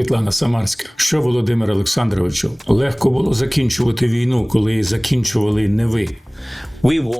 Світлана Самарська. Що Володимир Олександровичу? Легко було закінчувати війну, коли закінчували не ви.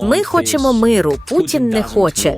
Ми хочемо миру. Путін не хоче.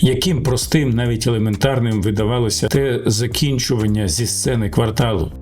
Яким простим, навіть елементарним видавалося те закінчування зі сцени кварталу?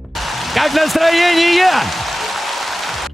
Как настроение?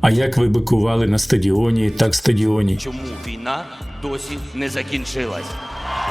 А як ви бикували на стадіоні, так стадіоні? Чому війна досі не закінчилась?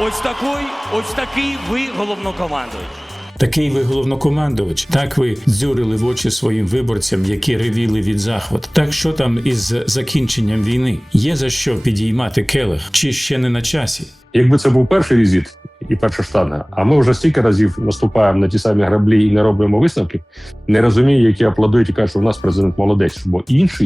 Ось такий, ось такий ви головнокомандуючий. Такий ви головнокомандувач. Так ви дзюрили в очі своїм виборцям, які ревіли від захвату. Так що там із закінченням війни? Є за що підіймати келих? Чи ще не на часі? Якби це був перший візит і перша штанга, а ми вже стільки разів наступаємо на ті самі граблі і не робимо висновки, не розумію, які аплодують і кажуть, що у нас президент молодець, бо інші,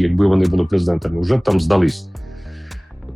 якби вони були президентами, вже б там здались.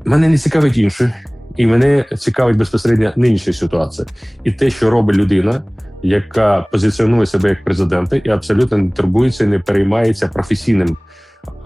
Мене не цікавить інше, і мене цікавить безпосередньо нинішня ситуація. І те, що робить людина, яка позиціонує себе як президента і абсолютно не турбується і не переймається професійним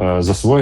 е,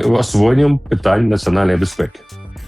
освоєнням питань національної безпеки.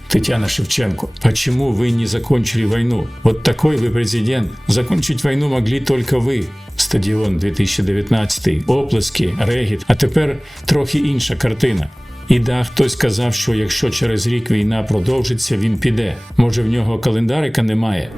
Тетяна Шевченко, почему вы не закончили войну? Вот такой вы президент. Закончить войну могли только ви. Стадіон 2019, оплески, регіт. А тепер трохи інша картина. І да, хтось сказав, що якщо через рік війна продовжиться, він піде. Може, в нього календарика немає.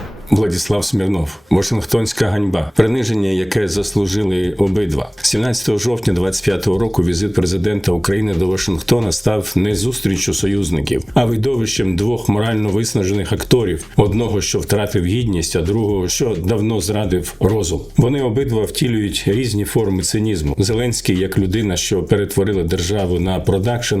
Владислав Смірнов, Вашингтонська ганьба, приниження, яке заслужили обидва. 17 жовтня 25-го року візит президента України до Вашингтона став не зустрічю союзників, а видовищем двох морально виснажених акторів: одного, що втратив гідність, а другого, що давно зрадив розум. Вони обидва втілюють різні форми цинізму. Зеленський як людина, що перетворила державу на продакшн,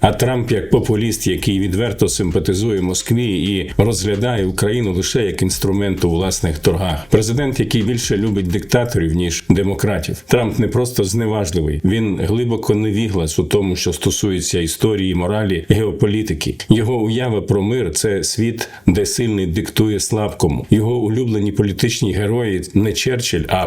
а Трамп як популіст, який відверто симпатизує Москві і розглядає Україну лише як інструмент у власних торгах. Президент, який більше любить диктаторів ніж демократів. Трамп не просто зневажливий, він глибоко невіглас у тому, що стосується історії, моралі, геополітики. Його уява про мир це світ, де сильний диктує слабкому. Його улюблені політичні герої не Черчилль, а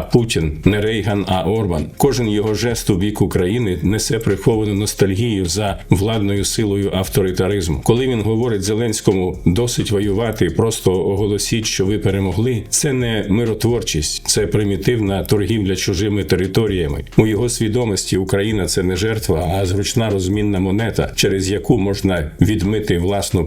Путін, не Рейган, а Орбан. Кожен його жест у бік України несе приховану ностальгію за владною силою авторитаризму. Коли він говорить Зеленському досить воювати, просто оголосіть, що ви перемогли. Це не миротворчість, це примітивна торгівля чужими територіями. У його свідомості Україна це не жертва, а зручна розмінна монета, через яку можна відмити власну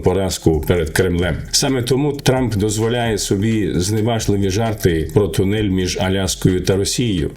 поразку перед Кремлем. Саме тому Трамп дозволяє собі зневажливі жарти про тунель між Аляскою та Росією.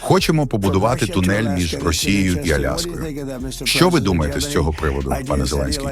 Хочемо побудувати тунель між Росією і Аляскою. Що ви думаєте з цього приводу, пане Зеленський?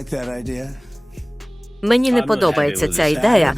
Мені не подобається ця ідея.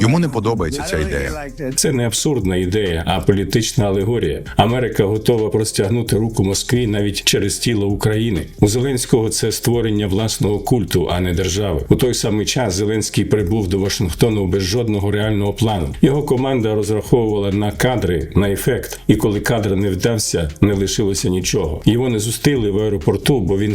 Йому не подобається ця ідея. Це не абсурдна ідея, а політична алегорія. Америка готова простягнути руку Москві навіть через тіло України. У Зеленського це створення власного культу, а не держави. У той самий час Зеленський прибув до Вашингтону без жодного реального плану. Його команда розраховувала на кадри, на ефект. І коли кадр не вдався, не лишилося нічого. Його не зустріли в аеропорту, бо він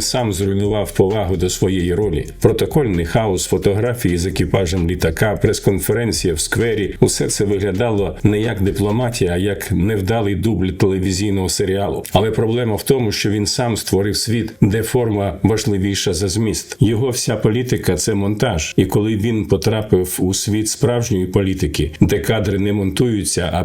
сам зруйнував повагу до своєї ролі. Протокольний хаос, фотографії з екіпажем літака, прес-конференція в сквері. Усе це виглядало не як дипломатія, а як невдалий дубль телевізійного серіалу. Але проблема в тому, що він сам створив світ, де форма важливіша за зміст. Його вся політика це монтаж. І коли він потрапив у світ справжньої політики, де кадри не монтуються, а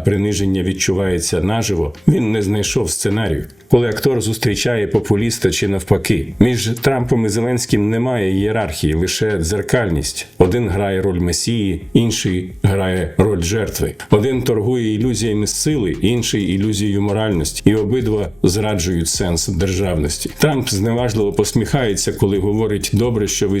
приниження відчувається наживо, він не знайшов сценарію. Коли актор зустрічає популіста чи навпаки, між Трампом і Зеленським немає ієрархії, лише дзеркальність. Один грає роль месії, інший грає роль жертви. Один торгує ілюзіями сили, інший ілюзією моральності, і обидва зраджують сенс державності. Трамп зневажливо посміхається, коли говорить добре, що ви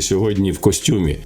сьогодні в костюмі.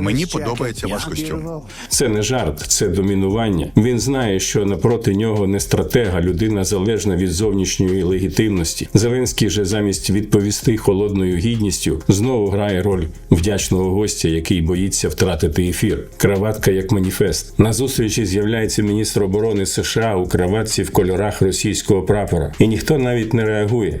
Мені подобається ваш костюм. Це не жарт, це домінування. Він знає, що напроти нього не стратега, людина залежна від зовнішньої легітимності. Зеленський же замість відповісти холодною гідністю знову грає роль вдячного невдячного гостя, який боїться втратити ефір. Краватка як маніфест. На зустрічі з'являється міністр оборони США у краватці в кольорах російського прапора. І ніхто навіть не реагує.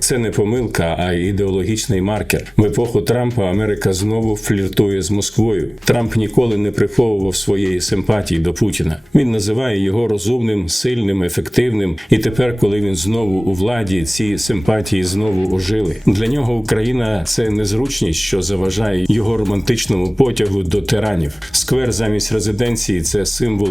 Це не помилка, а ідеологічний маркер. В епоху Трампа Америка знову фліртує з Москвою. Трамп ніколи не приховував своєї симпатії до Путіна. Він називає його розумним, сильним, ефективним. І тепер, коли він знову у владі, ці симпатії знову ожили. Для нього Україна це незручність, що заважає його романтичному потягу до тиранів. Сквер замість резиденції це символ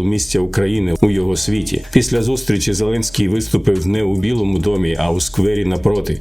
місця України у його світі. Після зустрічі Зеленський виступив не у Білому домі, а у сквері напроти.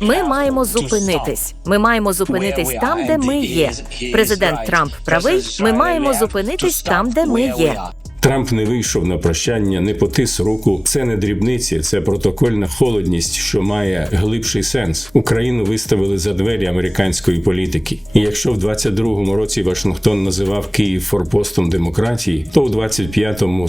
Ми маємо зупинитись. Ми маємо зупинитись там, де ми є. Президент Трамп правий. Ми маємо зупинитись там, де ми є. Трамп не вийшов на прощання, не потис руку. Це не дрібниці, це протокольна холодність, що має глибший сенс. Україну виставили за двері американської політики. І якщо в 22-му році Вашингтон називав Київ форпостом демократії, то у 25-му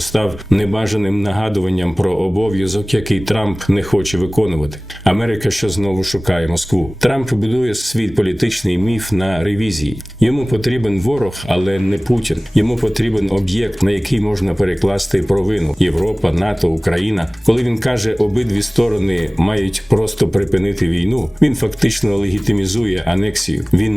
став небажаним нагадуванням про обов'язок, який Трамп не хоче виконувати. Америка що знову шукає Москву. Трамп будує свій політичний міф на ревізії. Йому потрібен ворог, але не Путін. Йому потрібен об'єкт, на який можна перекласти провину Європа, НАТО, Україна. Коли він каже, обидві сторони мають просто припинити війну, він фактично легітимізує анексію. Він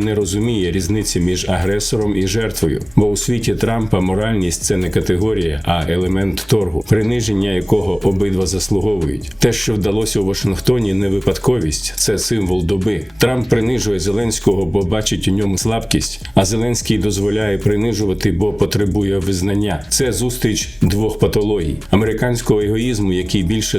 не розуміє різниці між агресором і жертвою. Бо у світі Трампа моральність це не категорія, а елемент торгу, приниження якого обидва заслуговують. Те, що вдалося у Вашингтоні, не випадковість, це символ доби. Трамп принижує Зеленського, бо бачить у ньому слабкість. А Зеленський дозволяє принижувати, бо потребує визнання. Це зустріч двох патологій: американського егоїзму, який більше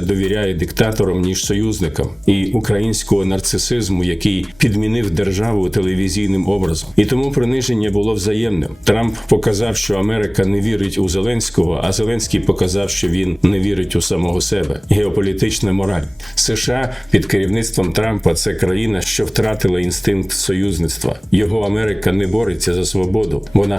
довіряє диктаторам ніж союзникам, і українського нарцисизму, який підмінив державу телевізійним образом. І тому приниження було взаємним. Трамп показав, що Америка не вірить у Зеленського, а Зеленський показав, що він не вірить у самого себе. Геополітична мораль США під керівництвом Трампа це країна, що втратила інстинкт союзництва. Його Америка не бореться за свободу, вона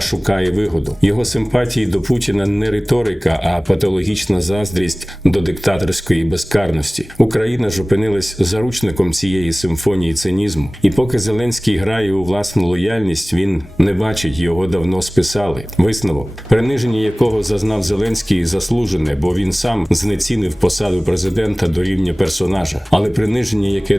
шукає вигоду. Його симпатії до Путіна не риторика, а патологічна заздрість до диктаторської безкарності. Україна ж опинилась заручником цієї симфонії цинізму. І поки Зеленський грає у власну лояльність, він не бачить його давно списали. Висновок, приниження якого зазнав Зеленський, заслужене, бо він сам знецінив посаду президента до рівня персонажа. Але приниження, яке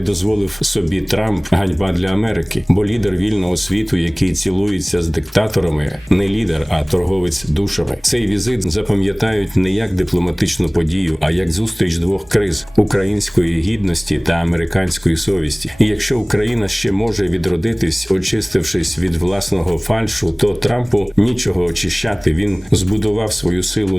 дозволив собі Трамп, ганьба для Америки, бо лідер вільного світу, який цілується з диктаторами, не лідер, а торговець душами. Цей візит запам'ятають не як дипломатичну подію, а як зустріч двох криз української гідності та американської совісті. І якщо Україна ще може відродитись, очистившись від власного фальшу, то Трампу нічого очищати. Він збудував свою силу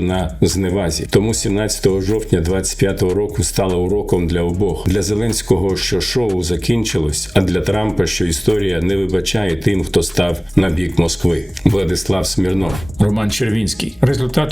на зневазі. Тому 17 жовтня 25-го року стало уроком для обох для Зеленського, що шоу закінчилось, а для Трампа, що історія не вибачає тим, хто став на бік Москви. Владислав Смірнов. Роман Червінський.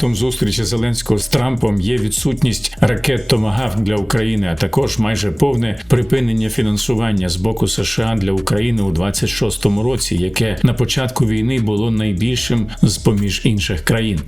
Результатом зустрічі Зеленського з Трампом є відсутність ракет Томагавк для України, а також майже повне припинення фінансування з боку США для України у 26-му році, яке на початку війни було найбільшим з поміж інших країн.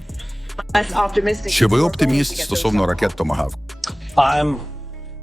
Чи ви оптиміст стосовно ракет Томагавк?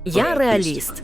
Я реаліст.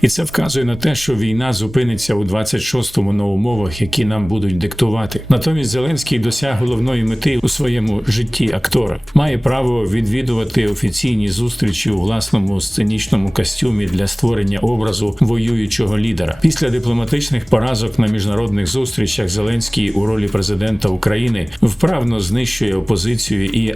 І це вказує на те, що війна зупиниться у 26-му на умовах, які нам будуть диктувати. Натомість Зеленський досяг головної мети у своєму житті актора. Має право відвідувати офіційні зустрічі у власному сценічному костюмі для створення образу воюючого лідера. Після дипломатичних поразок на міжнародних зустрічах Зеленський у ролі президента України вправно знищує опозицію і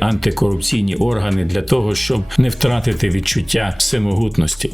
антикорупційні органи для того, щоб не втратити відчуття всемогутності.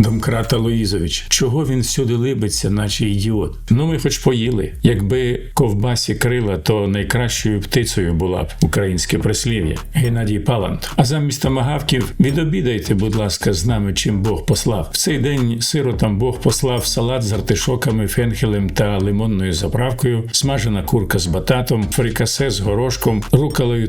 Домкрат Лоїзович, чого він всюди либиться, наче ідіот? Ну, ми хоч поїли. Якби ковбасі крила, то найкращою птицею була б українське прислів'я. Геннадій Палант. А замість тамагавків відобідайте, будь ласка, з нами, чим Бог послав. В цей день сиротам Бог послав салат з артишоками, фенхелем та лимонною заправкою, смажена курка з бататом, фрикасе з горошком, рукалою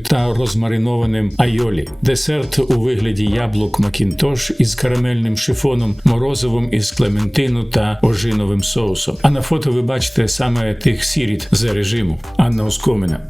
та розмаринованим айолі, десерт у вигляді яблук Макінтош із карамельним шифоном, морозивом із клементину та ожиновим соусом. А на фото ви бачите саме тих сіріт за режиму Анна Оскомина.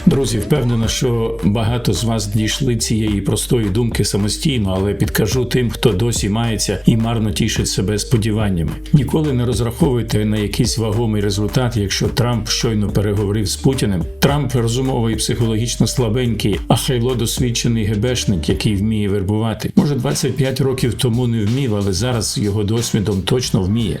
Друзі, впевнено, що багато з вас дійшли цієї простої думки самостійно, але підкажу тим, хто досі мається і марно тішить себе сподіваннями. Ніколи не розраховуйте на якийсь вагомий результат, якщо Трамп щойно переговорив з Путіним. Трамп розумово і психологічно слабенький, а Хайло досвідчений ГБшник, який вміє вербувати. Може, 25 років тому не вмів, але зараз його досвідом точно вміє.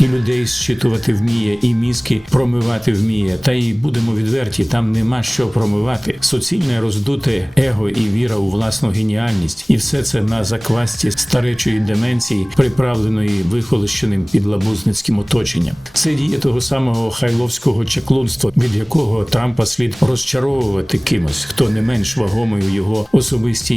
І людей зчитувати вміє, і мізки промивати вміє. Та й будемо відверті, там нема що промивати. Суцільне роздуте его і віра у власну геніальність, і все це на заквасті старечої деменції, приправленої вихолощеним підлабузницьким оточенням. Це діє того самого хайловського чаклунства, від якого Трампа слід розчаровувати кимось, хто не менш вагомий у його особистій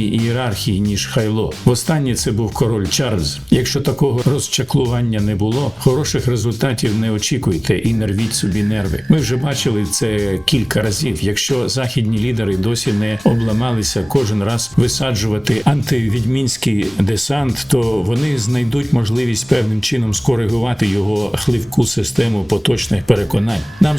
ієрархії ніж Хайло. Востаннє це був король Чарльз. Якщо такого розчаклування не було, хороших результатів не очікуйте і не рвіть собі нерви. Ми вже бачили це кілька разів. Якщо західні лідери досі не обламалися кожен раз висаджувати антивідмінський десант, то вони знайдуть можливість певним чином скоригувати його хливку систему поточних переконань. Нам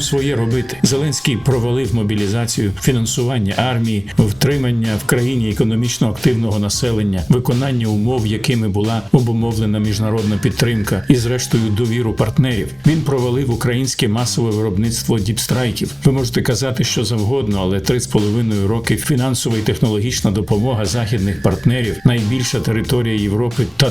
своє робити. Зеленський провалив мобілізацію, фінансування армії, втримання в країні економічно активного населення, виконання умов, якими була обумовлена міжнародна підтримка, і зрештою довіру партнерів. Він провалив українське масове виробництво діпстрайків. Ви можете казати, що завгодно, але з половиною роки фінансова і технологічна допомога західних партнерів, найбільша територія Європи та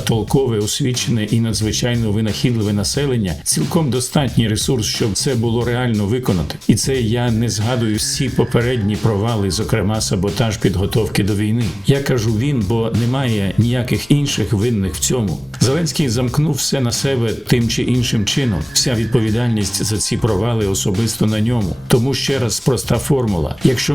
толкове, освічене і надзвичайно винахідливе населення цілком достатній ресурс, щоб це було реально виконати. І це я не згадую всі попередні провали, зокрема саботаж підготовки до війни. Я кажу він, бо немає ніяких інших винних в цьому. Зеленський замкнув все на себе тим чи іншим чином. Вся відповідальність за ці провали особисто на ньому. Тому ще раз проста формула: якщо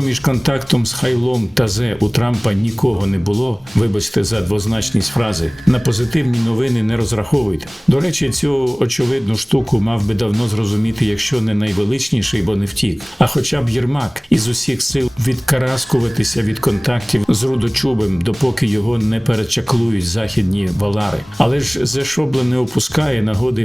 між контактом з Хайлом та Зе у Трампа нікого не було, вибачте за двозначність фрази, на позитивні новини не розраховуйте. До речі, цю очевидну штуку мав би давно зрозуміти, якщо не найвеличніший, бо не втік, а хоча б Єрмак із усіх сил відкараскуватися від контактів з рудочубим, допоки його не перечаклують західні валари. Але ж Зе Шобле не опускає нагоди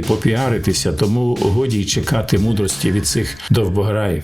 попіаритися, тому годі й чекати мудрості від цих довбограїв.